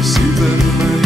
deciden